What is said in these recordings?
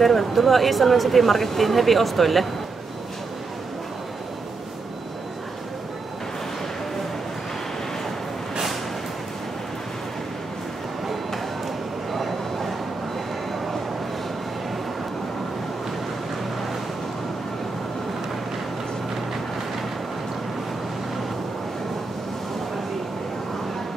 Tervetuloa Iisalmen City Markettiin Hevi-ostoille.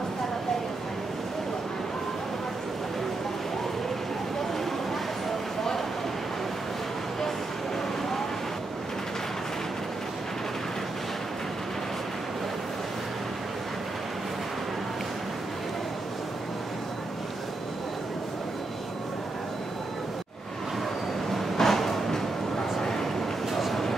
Gracias.